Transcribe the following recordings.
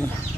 Yeah.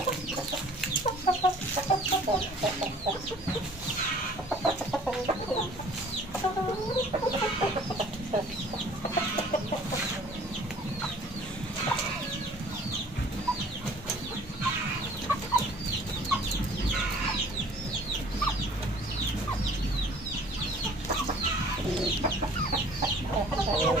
フフフ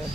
フ。